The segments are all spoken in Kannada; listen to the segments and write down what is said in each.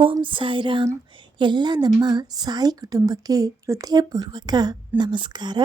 ಓಂ ಸಾಯಿರಾಮ್. ಎಲ್ಲ ನಮ್ಮ ಸಾಯಿ ಕುಟುಂಬಕ್ಕೆ ಹೃದಯಪೂರ್ವಕ ನಮಸ್ಕಾರ.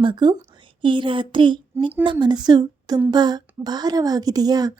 ಮಗು, ಈ ರಾತ್ರಿ ನಿನ್ನ ಮನಸ್ಸು ತುಂಬ ಭಾರವಾಗಿದೆಯಾ?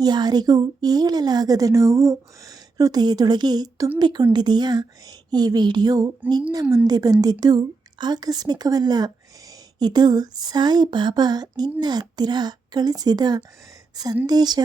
ಯಾರಿಗೂ ಹೇಳಲಾಗದ ನೋವು ಹೃದಯದೊಳಗೆ ತುಂಬಿಕೊಂಡಿದೆಯಾ? ಈ ವಿಡಿಯೋ ನಿನ್ನ ಮುಂದೆ ಬಂದಿದ್ದು ಆಕಸ್ಮಿಕವಲ್ಲ. ಇದು ಸಾಯಿ ಬಾಬಾ ನಿನ್ನ ಹತ್ತಿರ ಕಳಿಸಿದ ಸಂದೇಶ.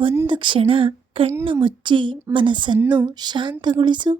ಒಂದು ಕ್ಷಣ ಕಣ್ಣು ಮುಚ್ಚಿ ಮನಸ್ಸನ್ನು ಶಾಂತಗೊಳಿಸು.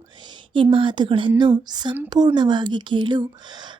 ಈ ಮಾತುಗಳನ್ನು ಸಂಪೂರ್ಣವಾಗಿ ಕೇಳು.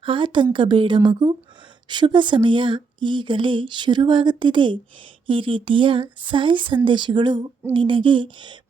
ಆತಂಕ ಬೇಡ ಮಗು. ಶುಭ ಸಮಯ ಈಗಲೇ ಶುರುವಾಗುತ್ತಿದೆ. ಈ ರೀತಿಯ ಸಾಯಿ ಸಂದೇಶಗಳು ನಿನಗೆ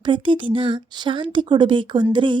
ಪ್ರತಿದಿನ ಶಾಂತಿ ಕೊಡಬೇಕು ಅಂದರೆ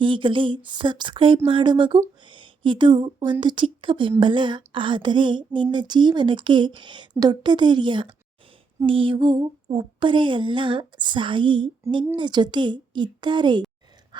ಈಗಲೇ ಸಬ್ಸ್ಕ್ರೈಬ್ ಮಾಡು ಮಗು. ಇದು ಒಂದು ಚಿಕ್ಕ ಬೆಂಬಲ, ಆದರೆ ನಿನ್ನ ಜೀವನಕ್ಕೆ ದೊಡ್ಡ ಧೈರ್ಯ. ನೀವು ಒಬ್ಬರೇ ಅಲ್ಲ, ಸಾಯಿ ನಿನ್ನ ಜೊತೆ ಇದ್ದಾರೆ.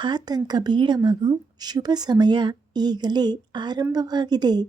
ಆತಂಕ ಬೇಡ ಮಗು, ಶುಭ ಸಮಯ ಈಗಲೇ ಆರಂಭವಾಗಿದೆ.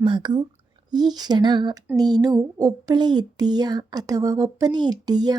ಮಗು, ಈ ಕ್ಷಣ ನೀನು ಒಬ್ಬಳೇ ಇದ್ದೀಯಾ ಅಥವಾ ಒಬ್ಬನೇ ಇದ್ದೀಯಾ?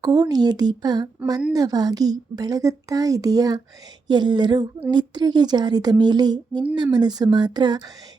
ಕೋಣೆಯ ದೀಪ ಮಂದವಾಗಿ ಬೆಳಗುತ್ತಾ ಇದೆಯಾ? ಎಲ್ಲರೂ ನಿದ್ರೆಗೆ ಜಾರಿದ ಮೇಲೆ ನಿನ್ನ ಮನಸ್ಸು ಮಾತ್ರ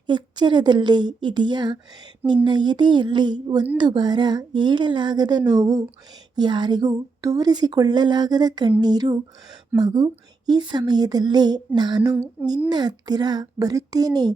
ಎಚ್ಚರದಲ್ಲೇ ಇದೆಯಾ? ನಿನ್ನ ಎದೆಯಲ್ಲಿ ಒಂದು ಬಾರ ಏಳಲಾಗದ ನೋವು ಯಾರಿಗೂ ತೋರಿಸಿಕೊಳ್ಳಲಾಗದ ಕಣ್ಣೀರು? ಮಗು, ಈ ಸಮಯದಲ್ಲೇ ನಾನು ನಿನ್ನ ಹತ್ತಿರ ಬರುತ್ತೇನೆ.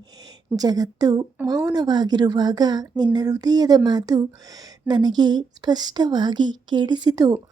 ಜಗತ್ತು ಮೌನವಾಗಿರುವಾಗ ನಿನ್ನ ಹೃದಯದ ಮಾತು ನನಗೆ ಸ್ಪಷ್ಟವಾಗಿ ಕೇಳಿಸಿತು.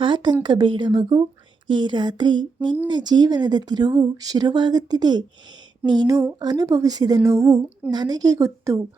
ಆತಂಕ ಬೇಡ ಮಗು, ಈ ರಾತ್ರಿ ನಿನ್ನ ಜೀವನದ ತಿರುವು ಶುರುವಾಗುತ್ತಿದೆ. ನೀನು ಅನುಭವಿಸಿದ ನೋವು ನನಗೆ ಗೊತ್ತು.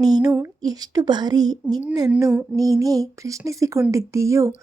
ನೀನು ಎಷ್ಟು ಬಾರಿ ನಿನ್ನನ್ನು ನೀನೇ ಪ್ರಶ್ನಿಸಿಕೊಂಡಿದ್ದೀಯೋ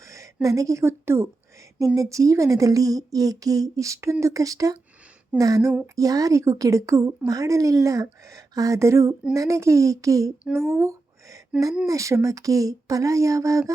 ನನಗೆ ಗೊತ್ತು. ನಿನ್ನ ಜೀವನದಲ್ಲಿ ಏಕೆ ಇಷ್ಟೊಂದು ಕಷ್ಟ? ನಾನು ಯಾರಿಗೂ ಕೆಡುಕು ಮಾಡಲಿಲ್ಲ. ಆದರೂ ನನಗೆ ಏಕೆ ನೋವು? ನನ್ನ ಶ್ರಮಕ್ಕೆ ಫಲ ಯಾವಾಗ?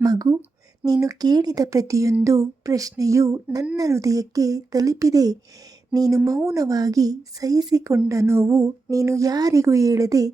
ಮಗು, ನೀನು ಕೇಳಿದ ಪ್ರತಿಯೊಂದು ಪ್ರಶ್ನೆಯು ನನ್ನ ಹೃದಯಕ್ಕೆ ತಲುಪಿದೆ. ನೀನು ಮೌನವಾಗಿ ಸಹಿಸಿಕೊಂಡ ನೋವು ನೀನು ಯಾರಿಗೂ ಹೇಳದೆ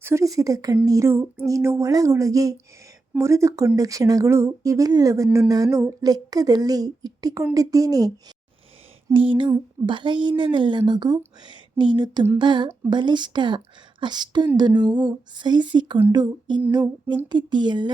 ಸುರಿಸಿದ ಕಣ್ಣೀರು ನೀನು ಒಳಗೊಳಗೆ ಮುರಿದುಕೊಂಡ ಕ್ಷಣಗಳು ಇವೆಲ್ಲವನ್ನು ನಾನು ಲೆಕ್ಕದಲ್ಲಿ ಇಟ್ಟುಕೊಂಡಿದ್ದೇನೆ. ನೀನು ಬಲಹೀನನಲ್ಲ ಮಗು, ನೀನು ತುಂಬ ಬಲಿಷ್ಠ. ಅಷ್ಟೊಂದು ನೋವು ಸಹಿಸಿಕೊಂಡು ಇನ್ನು ನಿಂತಿದ್ದೀಯಲ್ಲ?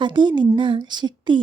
ಅದೇ ನಿನ್ನ ಶಕ್ತಿ.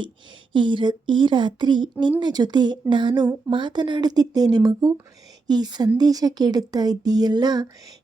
ಈ ರ, ಈ ರಾತ್ರಿ ನಿನ್ನ ಜೊತೆ ನಾನು ಮಾತನಾಡುತ್ತಿದ್ದೇನೆ ಮಗು. ಈ ಸಂದೇಶ ಕೇಳುತ್ತಾ ಇದ್ದೀಯಲ್ಲ?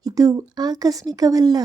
ಇದು ಆಕಸ್ಮಿಕವಲ್ಲ.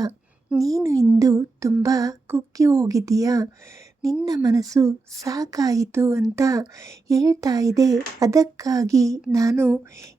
ನೀನು ಇಂದು ತುಂಬ ಕುಕ್ಕಿ ಹೋಗಿದ್ದೀಯಾ? ನಿನ್ನ ಮನಸ್ಸು ಸಾಕಾಯಿತು ಅಂತ ಹೇಳ್ತಾ ಇದೆ. ಅದಕ್ಕಾಗಿ ನಾನು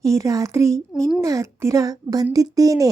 ಈ ರಾತ್ರಿ ನಿನ್ನ ಹತ್ತಿರ ಬಂದಿದ್ದೇನೆ.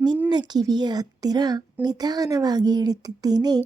ನಿನ್ನ ಕಿವಿಯ ಹತ್ತಿರ ನಿಧಾನವಾಗಿ ಹೇಳುತ್ತಿದ್ದೇನೆ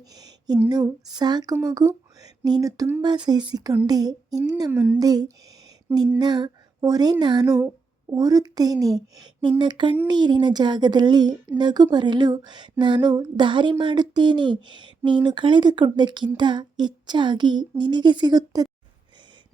ಇನ್ನು ಸಾಕು ಮಗು, ನೀನು ತುಂಬ ಸಹಿಸಿಕೊಂಡೆ. ಇನ್ನು ಮುಂದೆ ನಿನ್ನ ಹೊರೆ ನಾನು ಓರುತ್ತೇನೆ. ನಿನ್ನ ಕಣ್ಣೀರಿನ ಜಾಗದಲ್ಲಿ ನಗು ಬರಲು ನಾನು ದಾರಿ ಮಾಡುತ್ತೇನೆ. ನೀನು ಕಳೆದುಕೊಂಡಕ್ಕಿಂತ ಹೆಚ್ಚಾಗಿ ನಿನಗೆ ಸಿಗುತ್ತದೆ.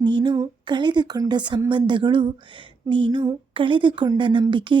ನೀನು ಕಳೆದುಕೊಂಡ ಸಂಬಂಧಗಳು ನೀನು ಕಳೆದುಕೊಂಡ ನಂಬಿಕೆ,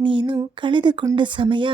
ನೀನು ಕಳೆದುಕೊಂಡ ಸಮಯ,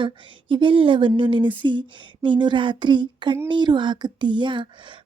ಇವೆಲ್ಲವನ್ನು ನೆನೆಸಿ ನೀನು ರಾತ್ರಿ ಕಣ್ಣೀರು ಹಾಕುತ್ತೀಯಾ?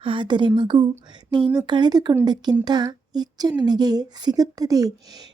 ಆದರೆ ಮಗು, ನೀನು ಕಳೆದುಕೊಂಡಕ್ಕಿಂತ ಹೆಚ್ಚು ನಿನಗೆ ಸಿಗುತ್ತದೆ.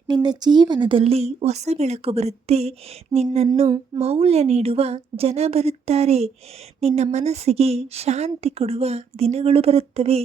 ನಿನ್ನ ಜೀವನದಲ್ಲಿ ಹೊಸ ಬೆಳಕು ಬರುತ್ತೆ. ನಿನ್ನನ್ನು ಮೌಲ್ಯ ನೀಡುವ ಜನ ಬರುತ್ತಾರೆ. ನಿನ್ನ ಮನಸ್ಸಿಗೆ ಶಾಂತಿ ಕೊಡುವ ದಿನಗಳು ಬರುತ್ತವೆ.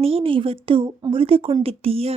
ನೀನು ಇವತ್ತು ಮುರಿದುಕೊಂಡಿದ್ದೀಯಾ.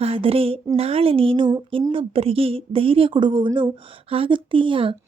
ಆದರೆ ನಾಳೆ ನೀನು ಇನ್ನೊಬ್ಬರಿಗೆ ಧೈರ್ಯ ಕೊಡುವವನು ಆಗುತ್ತೀಯಾ.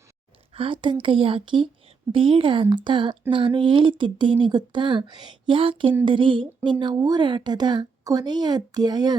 ಆತಂಕ ಯಾಕೆ ಬೇಡ ಅಂತ ನಾನು ಹೇಳುತ್ತಿದ್ದೇನೆ ಗೊತ್ತಾ? ಯಾಕೆಂದರೆ ನಿನ್ನ ಹೋರಾಟದ ಕೊನೆಯ ಅಧ್ಯಾಯ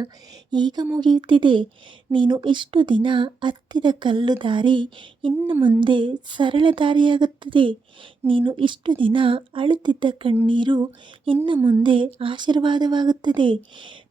ಈಗ ಮುಗಿಯುತ್ತಿದೆ. ನೀನು ಇಷ್ಟು ದಿನ ಹತ್ತಿದ ಕಲ್ಲು ದಾರಿ ಇನ್ನು ಮುಂದೆ ಸರಳ ದಾರಿಯಾಗುತ್ತದೆ. ನೀನು ಇಷ್ಟು ದಿನ ಅಳುತ್ತಿದ್ದ ಕಣ್ಣೀರು ಇನ್ನು ಮುಂದೆ ಆಶೀರ್ವಾದವಾಗುತ್ತದೆ.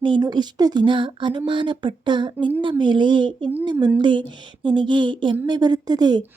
ನೀನು ಇಷ್ಟು ದಿನ ಅನುಮಾನಪಟ್ಟ ನಿನ್ನ ಮೇಲೆಯೇ ಇನ್ನು ಮುಂದೆ ನಿನಗೆ ಹೆಮ್ಮೆ ಬರುತ್ತದೆ.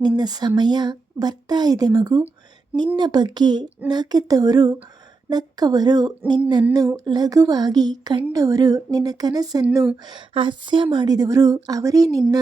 ನಿನ್ನ ಸಮಯ ಬರ್ತಾ ಇದೆ ಮಗು. ನಿನ್ನ ಬಗ್ಗೆ ನಕ್ಕಿದ್ದವರು ನಕ್ಕವರು ನಿನ್ನನ್ನು ಲಘುವಾಗಿ ಕಂಡವರು, ನಿನ್ನ ಕನಸನ್ನು ಹಾಸ್ಯ ಮಾಡಿದವರು, ಅವರೇ ನಿನ್ನ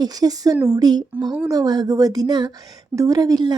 ಯಶಸ್ಸು ನೋಡಿ ಮೌನವಾಗುವ ದಿನ ದೂರವಿಲ್ಲ.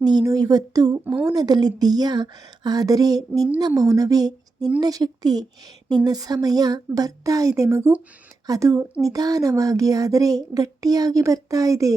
ನೀನು ಇವತ್ತು ಮೌನದಲ್ಲಿದ್ದೀಯಾ? ಆದರೆ ನಿನ್ನ ಮೌನವೇ ನಿನ್ನ ಶಕ್ತಿ. ನಿನ್ನ ಸಮಯ ಬರ್ತಾ ಇದೆ ಮಗು. ಅದು ನಿಧಾನವಾಗಿ ಆದರೆ ಗಟ್ಟಿಯಾಗಿ ಬರ್ತಾ ಇದೆ.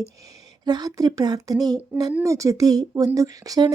ರಾತ್ರಿ ಪ್ರಾರ್ಥನೆ ನನ್ನ ಜೊತೆ ಒಂದು ಕ್ಷಣ.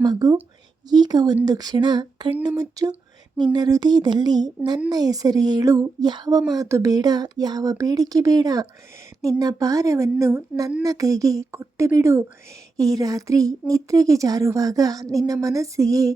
ಮಗು ಈಗ ಒಂದು ಕ್ಷಣ ಕಣ್ಣು ಮುಚ್ಚು. ನಿನ್ನ ಹೃದಯದಲ್ಲಿ ನನ್ನ ಹೆಸರು ಹೇಳು. ಯಾವ ಮಾತು ಬೇಡ, ಯಾವ ಬೇಡಿಕೆ ಬೇಡ. ನಿನ್ನ ಭಾರವನ್ನು ನನ್ನ ಕೈಗೆ ಕೊಟ್ಟುಬಿಡು. ಈ ರಾತ್ರಿ ನಿದ್ರೆಗೆ ಜಾರುವಾಗ ನಿನ್ನ ಮನಸ್ಸಿಗೆ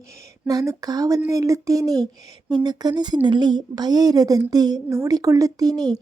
ನಾನು ಕಾವಲು ನಿಲ್ಲುತ್ತೇನೆ. ನಿನ್ನ ಕನಸಿನಲ್ಲಿ ಭಯ ಇರದಂತೆ ನೋಡಿಕೊಳ್ಳುತ್ತೇನೆ.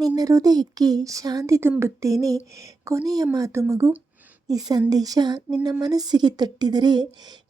ನಿನ್ನ ಹೃದಯಕ್ಕೆ ಶಾಂತಿ ತುಂಬುತ್ತೇನೆ. ಕೊನೆಯ ಮಾತು ಮಗು. ಈ ಸಂದೇಶ ನಿನ್ನ ಮನಸ್ಸಿಗೆ ತಟ್ಟಿದರೆ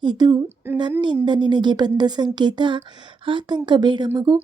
ಇದು ನನ್ನಿಂದ ನಿನಗೆ ಬಂದ ಸಂಕೇತ. ಆತಂಕ ಬೇಡ ಮಗು,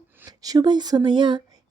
ಶುಭ ಸಮಯ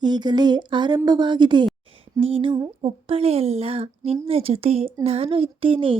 ಈಗಲೇ ಆರಂಭವಾಗಿದೆ. ನೀನು ಒಬ್ಬಳೇ ಅಲ್ಲ, ನಿನ್ನ ಜೊತೆ ನಾನು ಇದ್ದೇನೆ.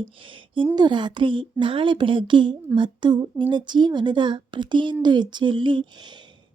ಇಂದು ರಾತ್ರಿ, ನಾಳೆ ಬೆಳಗ್ಗೆ ಮತ್ತು ನಿನ್ನ ಜೀವನದ ಪ್ರತಿಯೊಂದು ಹೆಜ್ಜೆಯಲ್ಲಿ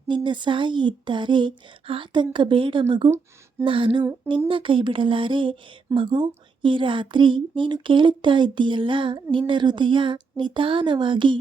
ನಿನ್ನ ಸಾಯಿ ಇದ್ದಾರೆ. ಆತಂಕ ಬೇಡ ಮಗು, ನಾನು ನಿನ್ನ ಕೈ ಬಿಡಲಾರೆ ಮಗು ಈ ರಾತ್ರಿ ನೀನು ಕೇಳುತ್ತಾ ಇದ್ದೀಯಲ್ಲ, ನಿನ್ನ ಹೃದಯ ನಿಧಾನವಾಗಿ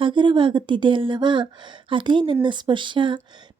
ಹಗರವಾಗುತ್ತಿದೆ ಅಲ್ಲವಾ? ಅದೇ ನನ್ನ ಸ್ಪರ್ಶ.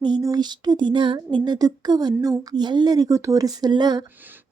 ನೀನು ಇಷ್ಟು ದಿನ ನಿನ್ನ ದುಃಖವನ್ನು ಎಲ್ಲರಿಗೂ ತೋರಿಸಲ್ಲ,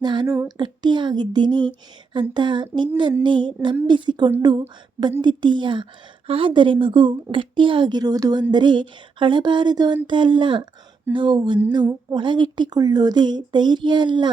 ನಾನು ಗಟ್ಟಿಯಾಗಿದ್ದೀನಿ ಅಂತ ನಿನ್ನನ್ನೇ ನಂಬಿಸಿಕೊಂಡು ಬಂದಿದ್ದೀಯ? ಆದರೆ ಮಗು, ಗಟ್ಟಿಯಾಗಿರೋದು ಅಂದರೆ ಅಳಬಾರದು ಅಂತ ಅಲ್ಲ, ನೋವನ್ನು ಒಳಗಿಟ್ಟಿಕೊಳ್ಳೋದೇ ಧೈರ್ಯ ಅಲ್ಲ.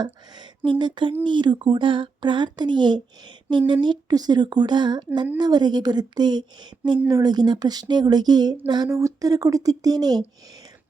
ನಿನ್ನ ಕಣ್ಣೀರು ಕೂಡ ಪ್ರಾರ್ಥನೆಯೇ. ನಿನ್ನ ನಿಟ್ಟುಸಿರು ಕೂಡ ನನ್ನವರೆಗೆ ಬರುತ್ತೆ. ನಿನ್ನೊಳಗಿನ ಪ್ರಶ್ನೆಗಳಿಗೆ ನಾನು ಉತ್ತರ ಕೊಡುತ್ತಿದ್ದೇನೆ.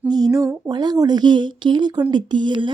ನೀನು ಒಳಗೊಳಗೆ ಕೇಳಿಕೊಂಡಿದ್ದೀಯಲ್ಲ.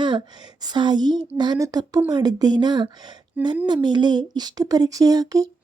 ಸಾಯಿ, ನಾನು ತಪ್ಪು ಮಾಡಿದ್ದೇನಾ? ನನ್ನ ಮೇಲೆ ಇಷ್ಟು ಪರೀಕ್ಷೆ ಯಾಕೆ?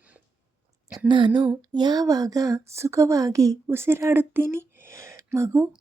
ನಾನು ಯಾವಾಗ ಸುಖವಾಗಿ ಉಸಿರಾಡುತ್ತೀನಿ? ಮಗು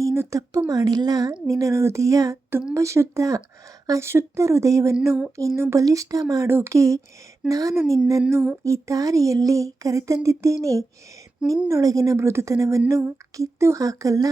ನೀನು ತಪ್ಪು ಮಾಡಿಲ್ಲ. ನಿನ್ನ ಹೃದಯ ತುಂಬ ಶುದ್ಧ. ಆ ಶುದ್ಧ ಹೃದಯವನ್ನು ಇನ್ನು ಬಲಿಷ್ಠ ಮಾಡೋಕೆ ನಾನು ನಿನ್ನನ್ನು ಈ ದಾರಿಯಲ್ಲಿ ಕರೆತಂದಿದ್ದೇನೆ. ನಿನ್ನೊಳಗಿನ ಮೃದುತನವನ್ನು ಕಿತ್ತು ಹಾಕಲ್ಲ.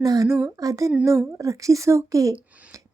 ನಾನು ಅದನ್ನು ರಕ್ಷಿಸೋಕೆ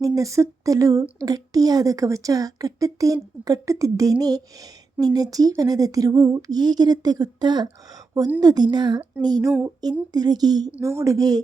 ನಿನ್ನ ಸುತ್ತಲೂ ಗಟ್ಟಿಯಾದ ಕವಚ ಕಟ್ಟುತ್ತೇ, ಕಟ್ಟುತ್ತಿದ್ದೇನೆ. ನಿನ್ನ ಜೀವನದ ತಿರುವು ಹೇಗಿರುತ್ತೆ ಗೊತ್ತಾ? ಒಂದು ದಿನ ನೀನು ಹಿಂತಿರುಗಿ ನೋಡುವೆ,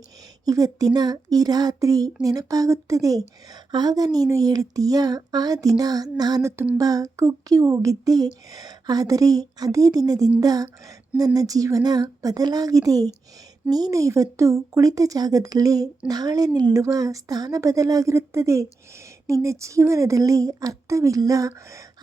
ಇವತ್ತಿನ ಈ ರಾತ್ರಿ ನೆನಪಾಗುತ್ತದೆ. ಆಗ ನೀನು ಹೇಳುತ್ತೀಯ, ಆ ದಿನ ನಾನು ತುಂಬ ಕುಗ್ಗಿ ಹೋಗಿದ್ದೆ, ಆದರೆ ಅದೇ ದಿನದಿಂದ ನನ್ನ ಜೀವನ ಬದಲಾಗಿದೆ. ನೀನು ಇವತ್ತು ಕುಳಿತ ಜಾಗದಲ್ಲಿ ನಾಳೆ ನಿಲ್ಲುವ ಸ್ಥಾನ ಬದಲಾಗಿರುತ್ತದೆ. ನಿನ್ನ ಜೀವನದಲ್ಲಿ ಅರ್ಥವಿಲ್ಲ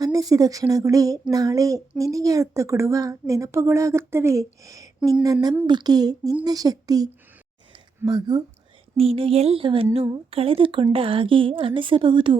ಅನ್ನಿಸಿದ ಕ್ಷಣಗಳೇ ನಾಳೆ ನಿನಗೆ ಅರ್ಥ ಕೊಡುವ ನೆನಪುಗಳಾಗುತ್ತವೆ. ನಿನ್ನ ನಂಬಿಕೆ, ನಿನ್ನ ಶಕ್ತಿ. ಮಗು, ನೀನು ಎಲ್ಲವನ್ನು ಕಳೆದುಕೊಂಡ ಹಾಗೆ ಅನಿಸಬಹುದು.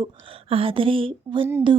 ಆದರೆ ಒಂದು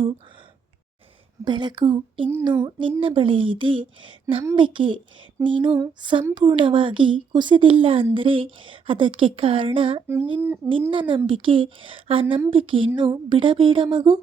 ಬೆಳಕು ಇನ್ನೂ ನಿನ್ನ ಬಳಿ ಇದೆ. ನಂಬಿಕೆ ನೀನು ಸಂಪೂರ್ಣವಾಗಿ ಕುಸಿದಿಲ್ಲ ಅಂದರೆ ಅದಕ್ಕೆ ಕಾರಣ ನಿನ್, ನಿನ್ನ ನಂಬಿಕೆ. ಆ ನಂಬಿಕೆಯನ್ನು ಬಿಡಬೇಡ ಮಗು.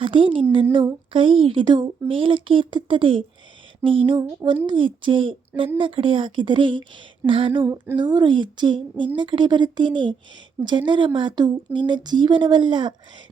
ಅದೇ ನಿನ್ನನ್ನು ಕೈ ಹಿಡಿದು ಮೇಲಕ್ಕೆ ಎತ್ತುತ್ತದೆ. ನೀನು ಒಂದು ಹೆಜ್ಜೆ ನನ್ನ ಕಡೆ ಹಾಕಿದರೆ ನಾನು ನೂರು ಹೆಜ್ಜೆ ನಿನ್ನ ಕಡೆ ಬರುತ್ತೇನೆ. ಜನರ ಮಾತು ನಿನ್ನ ಜೀವನವಲ್ಲ.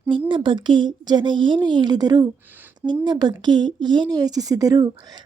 ನಿನ್ನ ಬಗ್ಗೆ ಜನ ಏನು ಹೇಳಿದರು? ನಿನ್ನ ಬಗ್ಗೆ ಏನು ಯೋಚಿಸಿದರೂ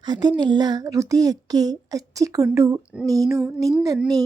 ಅದನ್ನೆಲ್ಲ ಹೃದಯಕ್ಕೆ ಹಚ್ಚಿಕೊಂಡು ನೀನು ನಿನ್ನನ್ನೇ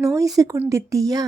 ನೋಯಿಸಿಕೊಂಡಿದ್ದೀಯಾ?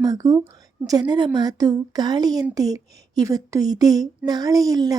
ಮಗು, ಜನರ ಮಾತು ಗಾಳಿಯಂತೆ ಇವತ್ತು ಇದೆ, ನಾಳೆ ಇಲ್ಲ.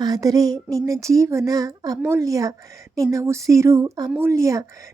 ಆದರೆ ನಿನ್ನ ಜೀವನ ಅಮೂಲ್ಯ, ನಿನ್ನ ಉಸಿರು ಅಮೂಲ್ಯ,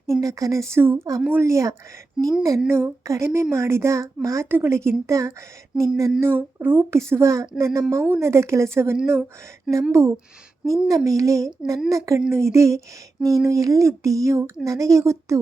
ನಿನ್ನ ಕನಸು ಅಮೂಲ್ಯ. ನಿನ್ನನ್ನು ಕಡಿಮೆ ಮಾಡಿದ ಮಾತುಗಳಿಗಿಂತ ನಿನ್ನನ್ನು ರೂಪಿಸುವ ನನ್ನ ಮೌನದ ಕೆಲಸವನ್ನು ನಂಬು. ನಿನ್ನ ಮೇಲೆ ನನ್ನ ಕಣ್ಣು ಇದೆ. ನೀನು ಎಲ್ಲಿದ್ದೀಯೋ ನನಗೆ ಗೊತ್ತು.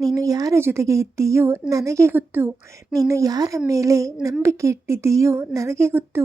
ನೀನು ಯಾರ ಜೊತೆಗೆ ಇದ್ದೀಯೋ ನನಗೆ ಗೊತ್ತು. ನೀನು ಯಾರ ಮೇಲೆ ನಂಬಿಕೆ ಇಟ್ಟಿದ್ದೀಯೋ ನನಗೆ ಗೊತ್ತು.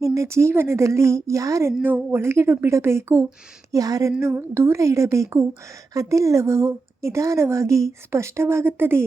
ನಿನ್ನ ಜೀವನದಲ್ಲಿ ಯಾರನ್ನು ಒಳಗಿಡು ಬಿಡಬೇಕು, ಯಾರನ್ನು ದೂರ ಇಡಬೇಕು, ಅದೆಲ್ಲವೂ ನಿಧಾನವಾಗಿ ಸ್ಪಷ್ಟವಾಗುತ್ತದೆ.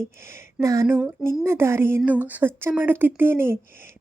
ನಾನು ನಿನ್ನ ದಾರಿಯನ್ನು ಸ್ವಚ್ಛ ಮಾಡುತ್ತಿದ್ದೇನೆ.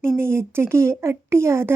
ನಿನ್ನ ಹೆಜ್ಜೆಗೆ ಅಡ್ಡಿಯಾದ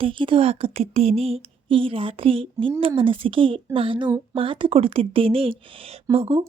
ತೆಗೆದುಹಾಕುತ್ತಿದ್ದೇನೆ. ಈ ರಾತ್ರಿ ನಿನ್ನ ಮನಸ್ಸಿಗೆ ನಾನು ಮಾತು ಕೊಡುತ್ತಿದ್ದೇನೆ. ಮಗು,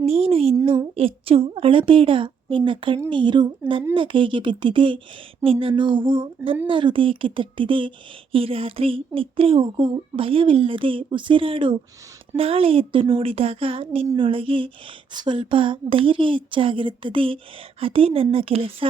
ನೀನು ಇನ್ನೂ ಹೆಚ್ಚು ಅಳಬೇಡ. ನಿನ್ನ ಕಣ್ಣೀರು ನನ್ನ ಕೈಗೆ ಬಿದ್ದಿದೆ. ನಿನ್ನ ನೋವು ನನ್ನ ಹೃದಯಕ್ಕೆ ತಟ್ಟಿದೆ. ಈ ರಾತ್ರಿ ನಿದ್ರೆ ಹೋಗು, ಭಯವಿಲ್ಲದೆ ಉಸಿರಾಡು. ನಾಳೆ ಎದ್ದು ನೋಡಿದಾಗ ನಿನ್ನೊಳಗೆ ಸ್ವಲ್ಪ ಧೈರ್ಯ ಹೆಚ್ಚಾಗಿರುತ್ತದೆ. ಅದೇ ನನ್ನ ಕೆಲಸ.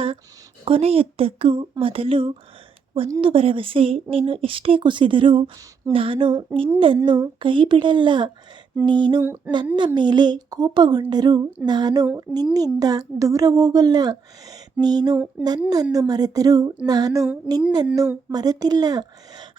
ಕೊನೆಯುದ್ದಕ್ಕೂ ಮೊದಲು ಒಂದು ಭರವಸೆ ನೀನು ಎಷ್ಟೇ ಕುಸಿದರೂ ನಾನು ನಿನ್ನನ್ನು ಕೈಬಿಡಲ್ಲ. ನೀನು ನನ್ನ ಮೇಲೆ ಕೋಪಗೊಂಡರೂ ನಾನು ನಿನ್ನಿಂದ ದೂರ ಹೋಗಲ್ಲ. ನೀನು ನನ್ನನ್ನು ಮರೆತರೂ ನಾನು ನಿನ್ನನ್ನು ಮರೆತಿಲ್ಲ.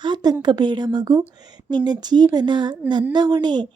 ಆತಂಕ ಬೇಡ ಮಗು, ನಿನ್ನ ಜೀವನ ನನ್ನ ಹೊಣೆ.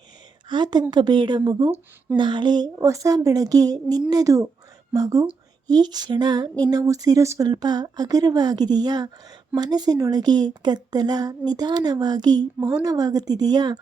ಆತಂಕ ಬೇಡ ಮಗು, ನಾಳೆ ಹೊಸ ಬೆಳಗ್ಗೆ ನಿನ್ನದು. ಮಗು, ಈ ಕ್ಷಣ ನಿನ್ನ ಉಸಿರು ಸ್ವಲ್ಪ ಹಗುರವಾಗಿದೆಯಾ ಮನಸ್ಸಿನೊಳಗೆ ಗದ್ದಲ ನಿಧಾನವಾಗಿ ಮೌನವಾಗುತ್ತಿದೆಯಾ?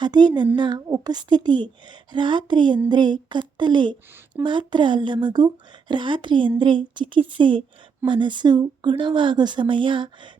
ಅದೇ ನನ್ನ ಉಪಸ್ಥಿತಿ. ರಾತ್ರಿ ಅಂದರೆ ಕತ್ತಲೆ. ಮಾತ್ರ ಅಲ್ಲ ಮಗು, ರಾತ್ರಿ ಅಂದರೆ ಚಿಕಿತ್ಸೆ. ಮನಸ್ಸು ಗುಣವಾಗೋ ಸಮಯ.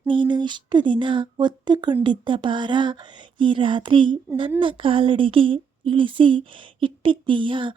ನೀನು ಇಷ್ಟು ದಿನ ಒತ್ತುಕೊಂಡಿದ್ದ ಭಾರ. ಈ ರಾತ್ರಿ ನನ್ನ ಕಾಲಡಿಗೆ ಇಳಿಸಿ ಇಟ್ಟಿದ್ದೀಯಾ?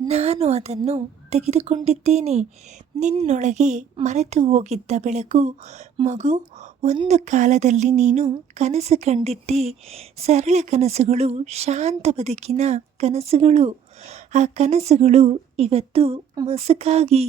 ನಾನು ಅದನ್ನು ತೆಗೆದುಕೊಂಡಿದ್ದೇನೆ. ನಿನ್ನೊಳಗೆ ಮರೆತು ಹೋಗಿದ್ದ ಬೆಳಕು, ಮಗು, ಒಂದು ಕಾಲದಲ್ಲಿ ನೀನು ಕನಸು ಕಂಡಿದ್ದೆ ಸರಳ ಕನಸುಗಳು, ಶಾಂತ ಬದುಕಿನ ಕನಸುಗಳು. ಆ ಕನಸುಗಳು ಇವತ್ತು ಮಸುಕಾಗಿ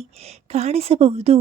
ಕಾಣಿಸಬಹುದು,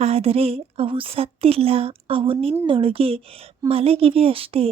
ಆದರೆ ಅವು ಸತ್ತಿಲ್ಲ, ಅವು ನಿನ್ನೊಳಗೆ ಮಲಗಿವೆ ಅಷ್ಟೇ.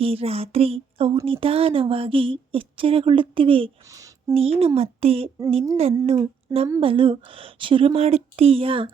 ಈ ರಾತ್ರಿ ಅವು ನಿಧಾನವಾಗಿ ಎಚ್ಚರಗೊಳ್ಳುತ್ತಿವೆ. ನೀನು ಮತ್ತೆ ನಿನ್ನನ್ನು ನಂಬಲು ಶುರು ಮಾಡುತ್ತೀಯಾ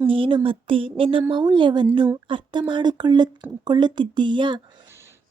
ನೀನು ಮತ್ತೆ ನಿನ್ನ ಮೌಲ್ಯವನ್ನು ಅರ್ಥ ಮಾಡಿಕೊಳ್ಳು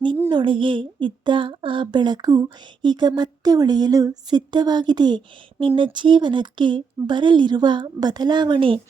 ನಿನ್ನೊಳಗೆ ಇದ್ದ ಆ ಬೆಳಕು ಈಗ ಮತ್ತೆ ಉಳಿಯಲು ಸಿದ್ಧವಾಗಿದೆ. ನಿನ್ನ ಜೀವನಕ್ಕೆ ಬರಲಿರುವ ಬದಲಾವಣೆ.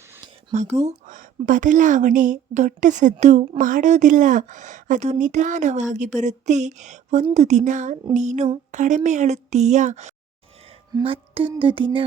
ಮಗು, ಬದಲಾವಣೆ ದೊಡ್ಡ ಸದ್ದು ಮಾಡೋದಿಲ್ಲ. ಅದು ನಿಧಾನವಾಗಿ ಬರುತ್ತೆ. ಒಂದು ದಿನ ನೀನು ಕಡಿಮೆ ಅಳುತ್ತೀಯ. ಮತ್ತೊಂದು ದಿನ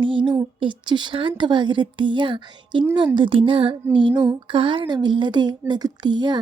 ನೀನು ಹೆಚ್ಚು ಶಾಂತವಾಗಿರುತ್ತೀಯ? ಇನ್ನೊಂದು ದಿನ ನೀನು ಕಾರಣವಿಲ್ಲದೆ ನಗುತ್ತೀಯ?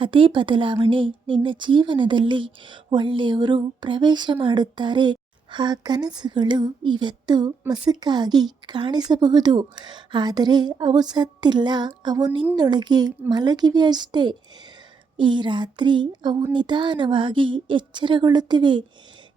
ಅದೇ ಬದಲಾವಣೆ ನಿನ್ನ ಜೀವನದಲ್ಲಿ ಒಳ್ಳೆಯವರು ಪ್ರವೇಶ ಮಾಡುತ್ತಾರೆ. ಆ ಕನಸುಗಳು ಇವತ್ತು ಮಸುಕಾಗಿ ಕಾಣಿಸಬಹುದು. ಆದರೆ ಅವು ಸತ್ತಿಲ್ಲ. ಅವು ನಿನ್ನೊಳಗೆ ಮಲಗಿವೆ ಅಷ್ಟೇ. ಈ ರಾತ್ರಿ ಅವು ನಿಧಾನವಾಗಿ ಎಚ್ಚರಗೊಳ್ಳುತ್ತಿವೆ.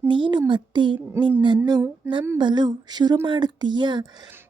ನೀನು ಮತ್ತೆ ನಿನ್ನನ್ನು ನಂಬಲು ಶುರು ಮಾಡುತ್ತೀಯಾ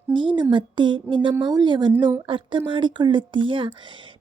ನೀನು ಮತ್ತೆ ನಿನ್ನ ಮೌಲ್ಯವನ್ನು ಅರ್ಥ ಮಾಡಿಕೊಳ್ಳುತ್ತೀಯಾ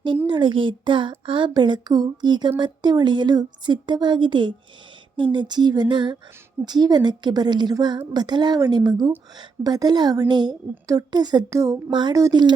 ನಿನ್ನೊಳಗೆ ಇದ್ದ ಆ ಬೆಳಕು ಈಗ ಮತ್ತೆ ಒಳೆಯಲು ಸಿದ್ಧವಾಗಿದೆ. ನಿನ್ನ ಜೀವನ, ಜೀವನಕ್ಕೆ ಬರಲಿರುವ ಬದಲಾವಣೆ ಮಗು. ಬದಲಾವಣೆ ದೊಡ್ಡ ಸದ್ದು ಮಾಡೋದಿಲ್ಲ.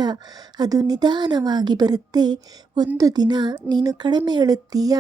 ಅದು ನಿಧಾನವಾಗಿ ಬರುತ್ತೆ. ಒಂದು ದಿನ ನೀನು ಕಡಿಮೆ ಹೇಳುತ್ತೀಯ,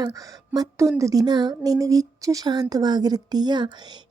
ಮತ್ತೊಂದು ದಿನ ನೀನು ಹೆಚ್ಚು ಶಾಂತವಾಗಿರುತ್ತೀಯ.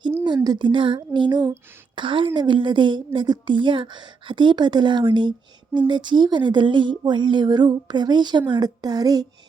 ಇನ್ನೊಂದು ದಿನ ನೀನು ಕಾರಣವಿಲ್ಲದೆ ನಗುತ್ತೀಯಾ. ಅದೇ ಬದಲಾವಣೆ. ನಿನ್ನ ಜೀವನದಲ್ಲಿ ಒಳ್ಳೆಯವರು ಪ್ರವೇಶ ಮಾಡುತ್ತಾರೆ.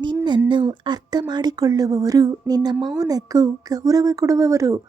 ನಿನ್ನನ್ನು ಅರ್ಥ ಮಾಡಿಕೊಳ್ಳುವವರು ನಿನ್ನ ಮೌನಕ್ಕೂ ಗೌರವ ಕೊಡುವವರು.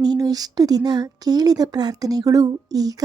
ನೀನು ಇಷ್ಟು ದಿನ ಕೇಳಿದ ಪ್ರಾರ್ಥನೆಗಳು ಈಗ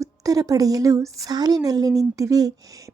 ಉತ್ತರ ಪಡೆಯಲು ಸಾಲಿನಲ್ಲಿ ನಿಂತಿವೆ.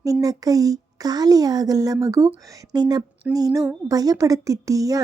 ನಿನ್ನ ಕೈ ಖಾಲಿಯಾಗಲ್ಲ ಮಗು. ನಿನ್ನ, ನೀನು ಭಯಪಡುತ್ತಿದ್ದೀಯಾ?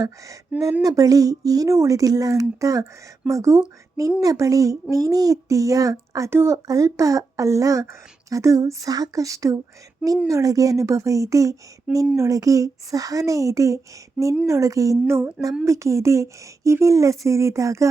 ನನ್ನ ಬಳಿ ಏನೂ ಉಳಿದಿಲ್ಲ ಅಂತ. ಮಗು, ನಿನ್ನ ಬಳಿ ನೀನೇ ಇದ್ದೀಯಾ? ಅದು ಅಲ್ಪ ಅಲ್ಲ. ಅದು ಸಾಕಷ್ಟು ನಿನ್ನೊಳಗೆ ಅನುಭವ ಇದೆ, ನಿನ್ನೊಳಗೆ ಸಹನೆ ಇದೆ, ನಿನ್ನೊಳಗೆ ಇನ್ನೂ ನಂಬಿಕೆ ಇದೆ. ಇವೆಲ್ಲ ಸೇರಿದಾಗ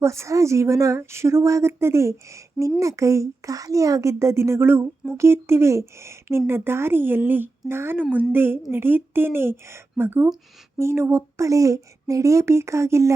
ಹೊಸ ಜೀವನ ಶುರುವಾಗುತ್ತದೆ. ನಿನ್ನ ಕೈ ಖಾಲಿಯಾಗಿದ್ದ ದಿನಗಳು ಮುಗಿಯುತ್ತಿವೆ. ನಿನ್ನ ದಾರಿಯಲ್ಲಿ ನಾನು ಮುಂದೆ ನಡೆಯುತ್ತೇನೆ. ಮಗು, ನೀನು ಒಪ್ಪಳೆ, ನಡೆಯಬೇಕಾಗಿಲ್ಲ.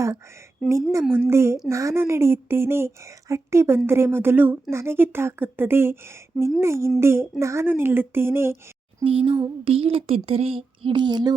ನಿನ್ನ ಮುಂದೆ ನಾನು ನಡೆಯುತ್ತೇನೆ. ಅಟ್ಟಿ ಬಂದರೆ ಮೊದಲು ನನಗೆ ತಾಕುತ್ತದೆ. ನಿನ್ನ ಹಿಂದೆ ನಾನು ನಿಲ್ಲುತ್ತೇನೆ. ನೀನು ಬೀಳುತ್ತಿದ್ದರೆ ಹಿಡಿಯಲು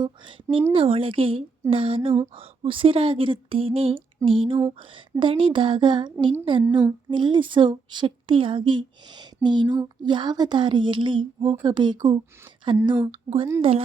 ನಿನ್ನ ಒಳಗೆ ನಾನು ಉಸಿರಾಗಿರುತ್ತೇನೆ. ನೀನು ದಣಿದಾಗ ನಿನ್ನನ್ನು ನಿಲ್ಲಿಸೋ ಶಕ್ತಿಯಾಗಿ ನೀನು ಯಾವ ದಾರಿಯಲ್ಲಿ ಹೋಗಬೇಕು ಅನ್ನೋ ಗೊಂದಲ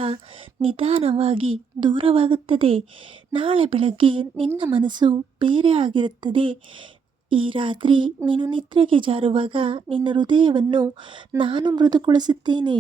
ನಿಧಾನವಾಗಿ ದೂರವಾಗುತ್ತದೆ. ನಾಳೆ ಬೆಳಗ್ಗೆ ನಿನ್ನ ಮನಸ್ಸು ಬೇರೆ ಆಗಿರುತ್ತದೆ. ಈ ರಾತ್ರಿ ನೀನು ನಿದ್ರೆಗೆ ಜಾರುವಾಗ ನಿನ್ನ ಹೃದಯವನ್ನು ನಾನು ಮೃದುಗೊಳಿಸುತ್ತೇನೆ.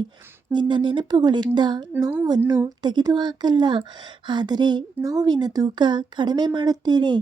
ನಿನ್ನ ನೆನಪುಗಳಿಂದ ನೋವನ್ನು ತೆಗೆದುಹಾಕಲ್ಲ ಆದರೆ ನೋವಿನ ತೂಕ ಕಡಿಮೆ ಮಾಡುತ್ತೇನೆ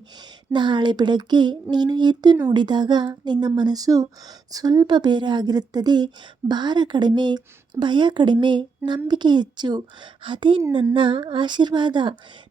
ನಾಳೆ ಬೆಳಗ್ಗೆ ನೀನು ಎದ್ದು ನೋಡಿದಾಗ ನಿನ್ನ ಮನಸ್ಸು ಸ್ವಲ್ಪ ಬೇರೆ ಆಗಿರುತ್ತದೆ. ಭಾರ ಕಡಿಮೆ, ಭಯ ಕಡಿಮೆ, ನಂಬಿಕೆ ಹೆಚ್ಚು. ಅದೇ ನನ್ನ ಆಶೀರ್ವಾದ.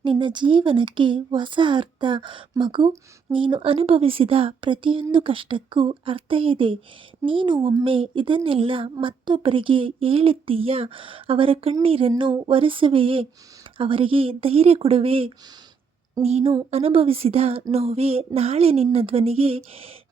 ನಿನ್ನ ಜೀವನಕ್ಕೆ ಹೊಸ ಅರ್ಥ. ಮಗು, ನೀನು ಅನುಭವಿಸಿದ ಪ್ರತಿಯೊಂದು ಕಷ್ಟಕ್ಕೂ ಅರ್ಥ ಇದೆ. ನೀನು ಒಮ್ಮೆ ಇದನ್ನೆಲ್ಲ ಮತ್ತೊಬ್ಬರಿಗೆ ಹೇಳುತ್ತೀಯ ಅವರ ಕಣ್ಣೀರನ್ನು ಒರೆಸುವೆಯೇ? ಅವರಿಗೆ ಧೈರ್ಯ ಕೊಡುವೆ ನೀನು ಅನುಭವಿಸಿದ ನೋವೇ ನಾಳೆ ನಿನ್ನ ಧ್ವನಿಗೆ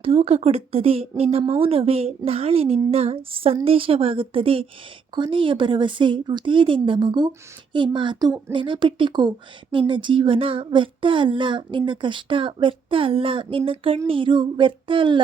ತೂಕ ಕೊಡುತ್ತದೆ. ನಿನ್ನ ಮೌನವೇ ನಾಳೆ ನಿನ್ನ ಸಂದೇಶವಾಗುತ್ತದೆ. ಕೊನೆಯ ಭರವಸೆ ಹೃದಯದಿಂದ ಮಗು, ಈ ಮಾತು ನೆನಪಿಟ್ಟಿಕೋ. ನಿನ್ನ ಜೀವನ ವ್ಯರ್ಥ ಅಲ್ಲ, ನಿನ್ನ ಕಷ್ಟ ವ್ಯರ್ಥ ಅಲ್ಲ, ನಿನ್ನ ಕಣ್ಣೀರು ವ್ಯರ್ಥ ಅಲ್ಲ.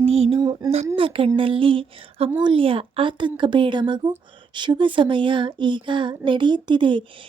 ನೀನು ನನ್ನ ಕಣ್ಣಲ್ಲಿ ಅಮೂಲ್ಯ ಆತಂಕ ಬೇಡ ಮಗು. ಶುಭ ಸಮಯ ಈಗ ನಡೆಯುತ್ತಿದೆ.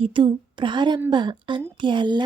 ಇದು ಪ್ರಾರಂಭ ಅಂತ್ಯ ಅಲ್ಲ.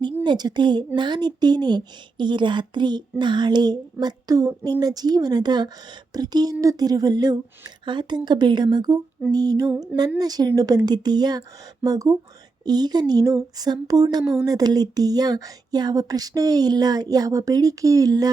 ನಿನ್ನ ಜೊತೆ ನಾನಿದ್ದೇನೆ. ಈ ರಾತ್ರಿ, ನಾಳೆ ಮತ್ತು ನಿನ್ನ ಜೀವನದ ಪ್ರತಿಯೊಂದು ತಿರುವಲ್ಲೂ ಆತಂಕ ಬೇಡ ಮಗು. ನೀನು ನನ್ನ ಶರಣು ಬಂದಿದ್ದೀಯಾ. ಮಗು, ಈಗ ನೀನು ಸಂಪೂರ್ಣ ಮೌನದಲ್ಲಿದ್ದೀಯಾ. ಯಾವ ಪ್ರಶ್ನೆಯೂ ಇಲ್ಲ, ಯಾವ ಬೇಡಿಕೆಯೂ ಇಲ್ಲ.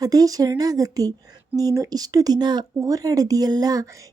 ಅದೇ ಶರಣಾಗತಿ. ನೀನು ಇಷ್ಟು ದಿನ ಹೋರಾಡಿದೆಯಲ್ಲ,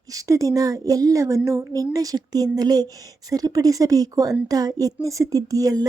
ಇಷ್ಟು ದಿನ ಎಲ್ಲವನ್ನು ನಿನ್ನ ಶಕ್ತಿಯಿಂದಲೇ ಸರಿಪಡಿಸಬೇಕು ಅಂತ ಯತ್ನಿಸುತ್ತಿದ್ದೀಯಲ್ಲ,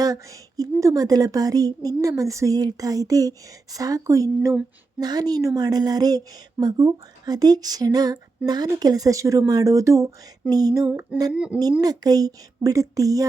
ಇಂದು ಮೊದಲ ಬಾರಿ ನಿನ್ನ ಮನಸ್ಸು ಹೇಳ್ತಾ ಇದೆ, ಸಾಕು ಇನ್ನು ನಾನೇನು ಮಾಡಲಾರೆ? ಮಗು, ಅದೇ ಕ್ಷಣ ನಾನು ಕೆಲಸ ಶುರು ಮಾಡೋದು. ನೀನು ನನ್ನ ನಿನ್ನ ಕೈ ಬಿಡುತ್ತೀಯ?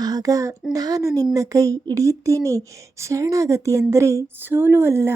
ಆಗ ನಾನು ನಿನ್ನ ಕೈ ಹಿಡಿಯುತ್ತೇನೆ. ಶರಣಾಗತಿ ಅಂದರೆ ಸೋಲು ಅಲ್ಲ.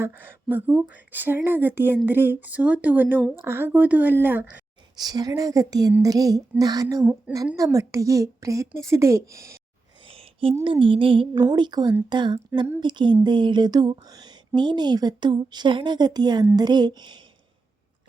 ಮಗು, ಶರಣಾಗತಿ ಅಂದರೆ ಸೋತುವನು ಆಗೋದು ಅಲ್ಲ. ಶರಣಾಗತಿ ಎಂದರೆ ನಾನು ನನ್ನ ಮಟ್ಟಿಗೆ ಪ್ರಯತ್ನಿಸಿದೆ. ಇನ್ನು ನೀನೇ ನೋಡಿಕೋ ಅಂತ ನಂಬಿಕೆಯಿಂದ ಹೇಳೋದು. ನೀನೇ ಇವತ್ತು ಶರಣಗತಿಯ ಅಂದರೆ,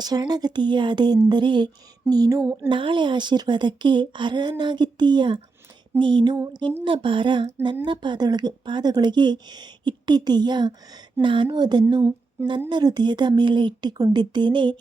ಶರಣಗತಿಯಾದೆ ಎಂದರೆ ನೀನು ನಾಳೆ ಆಶೀರ್ವಾದಕ್ಕೆ ಅರ್ಹನಾಗಿದ್ದೀಯ? ನೀನು ನಿನ್ನ ಭಾರ ನನ್ನ ಪಾದೊಳಗೆ, ಪಾದಗಳಿಗೆ ಇಟ್ಟಿದ್ದೀಯ? ನಾನು ಅದನ್ನು ನನ್ನ ಹೃದಯದ ಮೇಲೆ ಇಟ್ಟುಕೊಂಡಿದ್ದೇನೆ.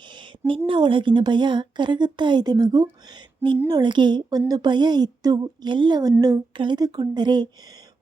ನಿನ್ನ ಒಳಗಿನ ಭಯ ಕರಗುತ್ತಾ ಇದೆ ಮಗು. ನಿನ್ನೊಳಗೆ ಒಂದು ಭಯ ಇತ್ತು ಎಲ್ಲವನ್ನು ಕಳೆದುಕೊಂಡರೆ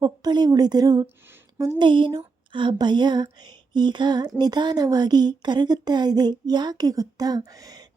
ಒಪ್ಪಳೆ ಉಳಿದರೂ ಮುಂದೆ ಏನು? ಆ ಭಯ ಈಗ ನಿಧಾನವಾಗಿ ಕರಗುತ್ತಾ ಇದೆ. ಯಾಕೆ ಗೊತ್ತಾ?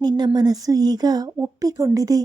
ನಿನ್ನ ಮನಸ್ಸು ಈಗ ಒಪ್ಪಿಕೊಂಡಿದೆ.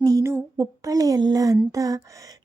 ನೀನು ಒಪ್ಪಳೆಯಲ್ಲ ಅಂತ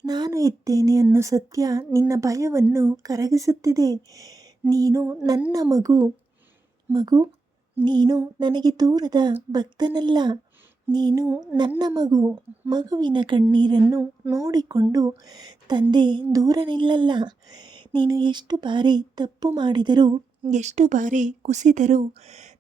ನಾನು ಇದ್ದೇನೆ ಅನ್ನೋ ಸತ್ಯ ನಿನ್ನ ಭಯವನ್ನು ಕರಗಿಸುತ್ತಿದೆ. ನೀನು ನನ್ನ ಮಗು. ಮಗು, ನೀನು ನನಗೆ ದೂರದ ಭಕ್ತನಲ್ಲ. ನೀನು ನನ್ನ ಮಗು. ಮಗುವಿನ ಕಣ್ಣೀರನ್ನು ನೋಡಿಕೊಂಡು ತಂದೆ ದೂರ ನಿಲ್ಲಲ್ಲ ನೀನು ಎಷ್ಟು ಬಾರಿ ತಪ್ಪು ಮಾಡಿದರೂ, ಎಷ್ಟು ಬಾರಿ ಕುಸಿದರೂ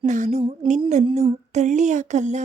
ನಾನು ನಿನ್ನನ್ನು ತಳ್ಳಿ ಹಾಕಲ್ಲ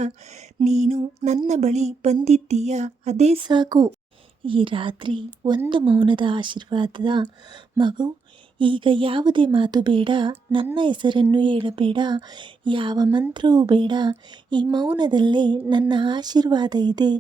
ನೀನು ನನ್ನ ಬಳಿ ಬಂದಿದ್ದೀಯ, ಅದೇ ಸಾಕು. ಈ ರಾತ್ರಿ ಒಂದು ಮೌನದ ಆಶೀರ್ವಾದದ ಮಗು, ಈಗ ಯಾವುದೇ ಮಾತು ಬೇಡ, ನನ್ನ ಹೆಸರನ್ನು ಹೇಳಬೇಡ, ಯಾವ ಮಂತ್ರವೂ ಬೇಡ. ಈ ಮೌನದಲ್ಲೇ ನನ್ನ ಆಶೀರ್ವಾದ ಇದೆ.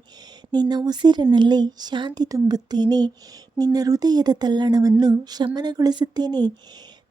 ನಿನ್ನ ಉಸಿರಿನಲ್ಲಿ ಶಾಂತಿ ತುಂಬುತ್ತೇನೆ. ನಿನ್ನ ಹೃದಯದ ತಲ್ಲಣವನ್ನು ಶಮನಗೊಳಿಸುತ್ತೇನೆ.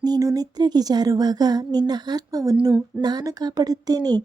ನೀನು ನಿದ್ರೆಗೆ ಜಾರುವಾಗ ನಿನ್ನ ಆತ್ಮವನ್ನು ನಾನು ಕಾಪಾಡುತ್ತೇನೆ.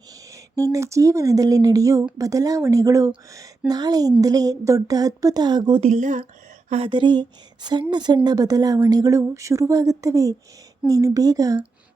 ನಿನ್ನ ಜೀವನದಲ್ಲಿ ನಡೆಯೋ ಬದಲಾವಣೆಗಳು ನಾಳೆಯಿಂದಲೇ ದೊಡ್ಡ ಅದ್ಭುತ ಆಗೋದಿಲ್ಲ. ಆದರೆ ಸಣ್ಣ ಸಣ್ಣ ಬದಲಾವಣೆಗಳು ಶುರುವಾಗುತ್ತವೆ. ನೀನು ಬೇಗ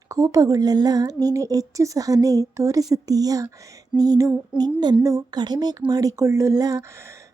ಕೋಪಗೊಳ್ಳಲ್ಲ ನೀನು ಹೆಚ್ಚು ಸಹನೆ ತೋರಿಸುತ್ತೀಯ? ನೀನು ನಿನ್ನನ್ನು ಕಡಿಮೆ ಮಾಡಿಕೊಳ್ಳಲ್ಲ?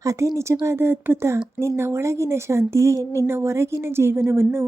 ಅದೇ ನಿಜವಾದ ಅದ್ಭುತ. ನಿನ್ನ ಒಳಗಿನ ಶಾಂತಿಯೇ ನಿನ್ನ ಹೊರಗಿನ ಜೀವನವನ್ನು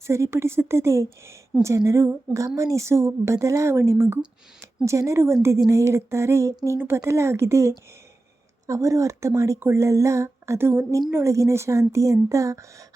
ಸರಿಪಡಿಸುತ್ತದೆ. ಜನರು, ಗಮನಿಸು, ಬದಲಾವಣೆ ಮಗು. ಜನರು ಒಂದೇ ದಿನ ಹೇಳುತ್ತಾರೆ, ನೀನು ಬದಲಾಗಿದೆ. ಅವರು ಅರ್ಥ ಮಾಡಿಕೊಳ್ಳಲ್ಲ ಅದು ನಿನ್ನೊಳಗಿನ ಶಾಂತಿ ಅಂತ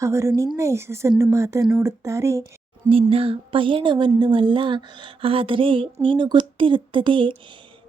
ಅವರು ನಿನ್ನ ಯಶಸ್ಸನ್ನು ಮಾತ್ರ ನೋಡುತ್ತಾರೆ. ನಿನ್ನ ಪಯಣವನ್ನು ಅಲ್ಲ ಆದರೆ ನೀನು ಗೊತ್ತಿರುತ್ತದೆ,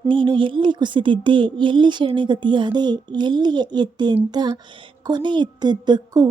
ನೀನು ಎಲ್ಲಿ ಕುಸಿದಿದ್ದೆ, ಎಲ್ಲಿ ಶರಣಗತಿಯಾದೆ ಎಲ್ಲಿ ಎದ್ದೆ ಅಂತ ಕೊನೆಯುದ್ದಕ್ಕೂ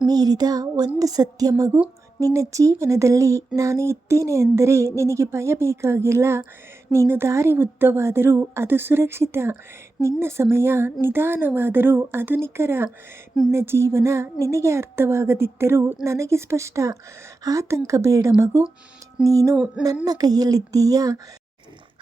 ಮೀರಿದ ಒಂದು ಸತ್ಯ ಮಗು, ನಿನ್ನ ಜೀವನದಲ್ಲಿ ನಾನು ಇದ್ದೇನೆ ಅಂದರೆ ನಿನಗೆ ಭಯ ಬೇಕಾಗಿಲ್ಲ ನೀನು ದಾರಿ ಉದ್ದವಾದರೂ ಅದು ಸುರಕ್ಷಿತ ನಿನ್ನ ಸಮಯ ನಿಧಾನವಾದರೂ ನಿಖರ. ನಿನ್ನ ಜೀವನ ನಿನಗೆ ಅರ್ಥವಾಗದಿದ್ದರೂ ನನಗೆ ಸ್ಪಷ್ಟ. ಆತಂಕ ಬೇಡ ಮಗು, ನೀನು ನನ್ನ ಕೈಯಲ್ಲಿದ್ದೀಯಾ?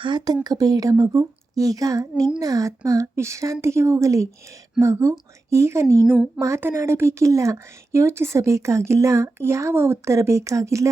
ಆತಂಕ ಬೇಡ ಮಗು, ಈಗ ನಿನ್ನ ಆತ್ಮ ವಿಶ್ರಾಂತಿಗೆ ಹೋಗಲಿ. ಮಗು, ಈಗ ನೀನು ಮಾತನಾಡಬೇಕಿಲ್ಲ, ಯೋಚಿಸಬೇಕಾಗಿಲ್ಲ, ಯಾವ ಉತ್ತರ ಬೇಕಾಗಿಲ್ಲ,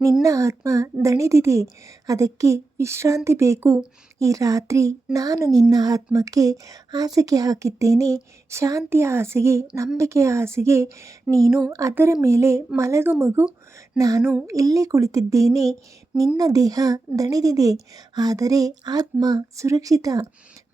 ನಿನ್ನ ಆತ್ಮ ದಣಿದಿದೆ, ಅದಕ್ಕೆ ವಿಶ್ರಾಂತಿ ಬೇಕು. ಈ ರಾತ್ರಿ ನಾನು ನಿನ್ನ ಆತ್ಮಕ್ಕೆ ಹಾಸಿಗೆ ಹಾಕಿದ್ದೇನೆ, ಶಾಂತಿಯ ಹಾಸಿಗೆ, ನಂಬಿಕೆಯ ಹಾಸಿಗೆ. ನೀನು ಅದರ ಮೇಲೆ ಮಲಗು ಮಗು, ನಾನು ಇಲ್ಲಿ ಕುಳಿತಿದ್ದೇನೆ, ನಿನ್ನ ದೇಹ ದಣಿದಿದೆ, ಆದರೆ ಆತ್ಮ ಸುರಕ್ಷಿತ.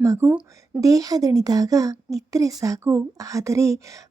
ಮಗು ದೇಹ ದಣಿದಾಗ ನಿದ್ರೆ ಸಾಕು, ಆದರೆ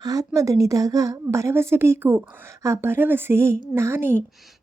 ಆತ್ಮ ದಣಿದಾಗ ಭರವಸೆ ಬೇಕು. ಆ ಭರವಸೆಯೇ ನಾನೇ.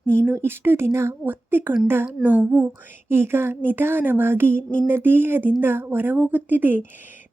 ನೀನು ಇಷ್ಟು ದಿನ ಒತ್ತಿಕೊಂಡ ನೋವು ಈಗ ನಿಧಾನವಾಗಿ ನಿನ್ನ ದೇಹದಿಂದ ಹೊರಹೋಗುತ್ತಿದೆ.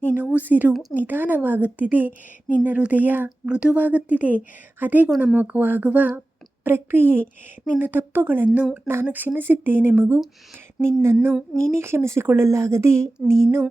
ನಿನ್ನ ಉಸಿರು ನಿಧಾನವಾಗುತ್ತಿದೆ, ನಿನ್ನ ಹೃದಯ ಮೃದುವಾಗುತ್ತಿದೆ. ಅದೇ ಗುಣಮುಖವಾಗುವ ಪ್ರಕ್ರಿಯೆ. ನಿನ್ನ ತಪ್ಪುಗಳನ್ನು ನಾನು ಕ್ಷಮಿಸಿದ್ದೇನೆ ಮಗು. ನಿನ್ನನ್ನು ನೀನೇ ಕ್ಷಮಿಸಿಕೊಳ್ಳಲಾಗದೆ ನೀನು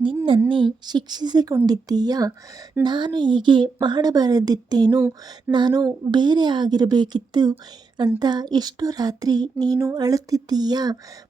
ನಿನ್ನನ್ನೇ ಶಿಕ್ಷಿಸಿಕೊಂಡಿದ್ದೀಯಾ? ನಾನು ಹೀಗೆ ಮಾಡಬಾರದಿತ್ತೇನೋ? ನಾನು ಬೇರೆ ಆಗಿರಬೇಕಿತ್ತು ಅಂತ ಎಷ್ಟೋ ರಾತ್ರಿ ನೀನು ಅಳುತ್ತಿದ್ದೀಯಾ?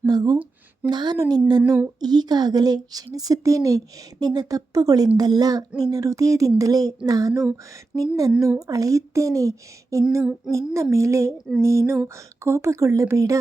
ಮಗು ನಾನು ನಿನ್ನನ್ನು ಈಗಾಗಲೇ ಕ್ಷಮಿಸಿದ್ದೇನೆ. ನಿನ್ನ ತಪ್ಪುಗಳಿಂದಲ್ಲ, ನಿನ್ನ ಹೃದಯದಿಂದಲೇ ನಾನು ನಿನ್ನನ್ನು ಅಳೆಯುತ್ತೇನೆ. ಇನ್ನು ನಿನ್ನ ಮೇಲೆ ನೀನು ಕೋಪಗೊಳ್ಳಬೇಡ.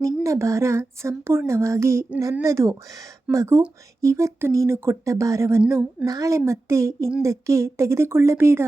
ನಿನ್ನ ಭಾರ ಸಂಪೂರ್ಣವಾಗಿ ನನ್ನದು. ಮಗು, ಇವತ್ತು ನೀನು ಕೊಟ್ಟ ಭಾರವನ್ನು ನಾಳೆ ಮತ್ತೆ ಹಿಂದಕ್ಕೆ ತೆಗೆದುಕೊಳ್ಳಬೇಡ.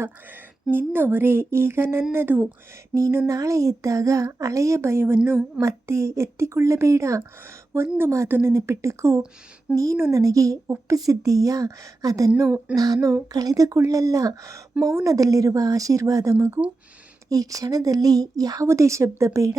ನಿನ್ನ ಹೊರೆ ಈಗ ನನ್ನದು. ನೀನು ನಾಳೆ ಎದ್ದಾಗ ಹಳೆಯ ಭಯವನ್ನು ಮತ್ತೆ ಎತ್ತಿಕೊಳ್ಳಬೇಡ. ಒಂದು ಮಾತು ನೆನಪಿಟ್ಟುಕೋ. ನೀನು ನನಗೆ ಒಪ್ಪಿಸಿದ್ದೀಯಾ? ಅದನ್ನು ನಾನು ಕಳೆದುಕೊಳ್ಳಲ್ಲ. ಮೌನದಲ್ಲಿರುವ ಆಶೀರ್ವಾದ ಮಗು. ಈ ಕ್ಷಣದಲ್ಲಿ ಯಾವುದೇ ಶಬ್ದ ಬೇಡ.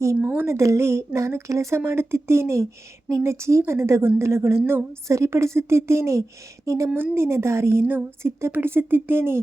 ಈ ಮೌನದಲ್ಲೇ ನಾನು ಕೆಲಸ ಮಾಡುತ್ತಿದ್ದೇನೆ. ನಿನ್ನ ಜೀವನದ ಗೊಂದಲಗಳನ್ನು ಸರಿಪಡಿಸುತ್ತಿದ್ದೇನೆ. ನಿನ್ನ ಮುಂದಿನ ದಾರಿಯನ್ನು ಸಿದ್ಧಪಡಿಸುತ್ತಿದ್ದೇನೆ.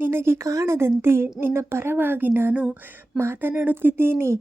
ನಿನಗೆ ಕಾಣದಂತೆ ನಿನ್ನ ಪರವಾಗಿ ನಾನು ಮಾತನಾಡುತ್ತಿದ್ದೇನೆ.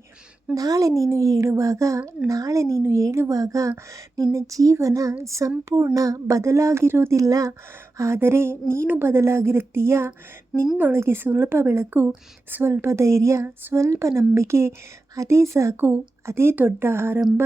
ನಾಳೆ ನೀನು ಹೇಳುವಾಗ, ನಾಳೆ ನೀನು ಹೇಳುವಾಗ ನಿನ್ನ ಜೀವನ ಸಂಪೂರ್ಣ ಬದಲಾಗಿರುವುದಿಲ್ಲ. ಆದರೆ ನೀನು ಬದಲಾಗಿರುತ್ತೀಯ. ನಿನ್ನೊಳಗೆ ಸ್ವಲ್ಪ ಬೆಳಕು, ಸ್ವಲ್ಪ ಧೈರ್ಯ, ಸ್ವಲ್ಪ ನಂಬಿಕೆ, ಅದೇ ಸಾಕು, ಅದೇ ದೊಡ್ಡ ಆರಂಭ.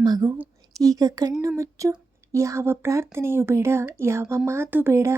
ಮಗು, ಈಗ ಕಣ್ಣು ಮುಚ್ಚು. ಯಾವ ಪ್ರಾರ್ಥನೆಯೂ ಬೇಡ, ಯಾವ ಮಾತು ಬೇಡ.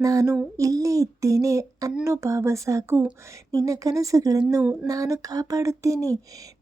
ನಾನು ಇಲ್ಲೇ ಇದ್ದೇನೆ ಅನ್ನೋ ಭಾವ ಸಾಕು. ನಿನ್ನ ಕನಸುಗಳನ್ನು ನಾನು ಕಾಪಾಡುತ್ತೇನೆ.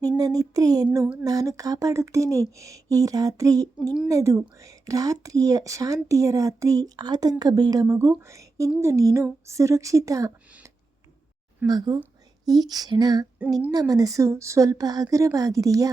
ನಿನ್ನ ನಿದ್ರೆಯನ್ನು ನಾನು ಕಾಪಾಡುತ್ತೇನೆ. ಈ ರಾತ್ರಿ ನಿನ್ನದು. ರಾತ್ರಿಯ ಶಾಂತಿಯ ರಾತ್ರಿ. ಆತಂಕ ಬೇಡ ಮಗು. ಇಂದು ನೀನು ಸುರಕ್ಷಿತ ಮಗು. ಈ ಕ್ಷಣ ನಿನ್ನ ಮನಸ್ಸು ಸ್ವಲ್ಪ ಹಗುರವಾಗಿದೆಯಾ?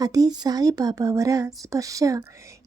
ಅದೇ ಸಾಯಿಬಾಬಾ ಅವರ ಸ್ಪರ್ಶ.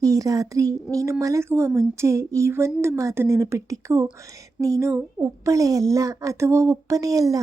ಈ ರಾತ್ರಿ ನೀನು ಮಲಗುವ ಮುಂಚೆ ಈ ಒಂದು ಮಾತು ನೆನಪಿಟ್ಟಿಕ್ಕು ನೀನು ಒಬ್ಬಳೆಯಲ್ಲ ಅಥವಾ ಒಪ್ಪನೆಯಲ್ಲ.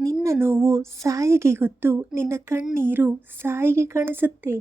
ನಿನ್ನ ನೋವು ಸಾಯಿಗೆ ಗೊತ್ತು, ನಿನ್ನ ಕಣ್ಣೀರು ಸಾಯಿಗೆ ಕಾಣಿಸುತ್ತೆ.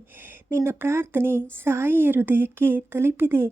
ನಿನ್ನ ಪ್ರಾರ್ಥನೆ ಸಾಯಿಯ ಹೃದಯಕ್ಕೆ ತಲುಪಿದೆ.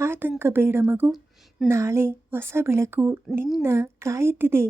ಆತಂಕ ಬೇಡ ಮಗು. ನಾಳೆ ಹೊಸ ಬೆಳಕು ನಿನ್ನ ಕಾಯುತ್ತಿದೆ.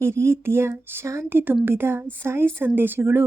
ಈ ರೀತಿಯ ಶಾಂತಿ ತುಂಬಿದ ಸಾಯಿ ಸಂದೇಶಗಳು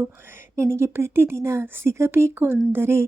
ನಿನಗೆ ಪ್ರತಿದಿನ ಸಿಗಬೇಕು ಅಂದರೆ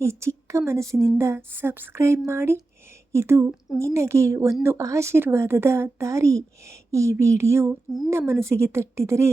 ಈ ಚಿಕ್ಕ ಮನಸ್ಸಿನಿಂದ ಸಬ್ಸ್ಕ್ರೈಬ್ ಮಾಡಿ. ಇದು ನಿನಗೆ ಒಂದು ಆಶೀರ್ವಾದದ ದಾರಿ. ಈ ವಿಡಿಯೋ ನಿನ್ನ ಮನಸ್ಸಿಗೆ ತಟ್ಟಿದರೆ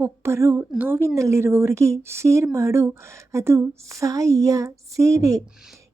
ಒಬ್ಬರು ನೋವಿನಲ್ಲಿರುವವರಿಗೆ ಶೇರ್ ಮಾಡು. ಅದು ಸಾಯಿಯ ಸೇವೆ.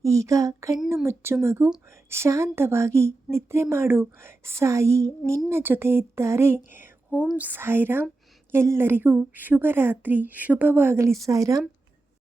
ಈಗ ಕಣ್ಣು ಮುಚ್ಚು ಮಗು. ಶಾಂತವಾಗಿ ನಿದ್ರೆ ಮಾಡು. ಸಾಯಿ ನಿನ್ನ ಜೊತೆ ಇದ್ದಾರೆ. ಓಂ ಸಾಯಿರಾಮ್. ಎಲ್ಲರಿಗೂ ಶುಭರಾತ್ರಿ. ಶುಭವಾಗಲಿ ಸಾಯಿರಾಮ್.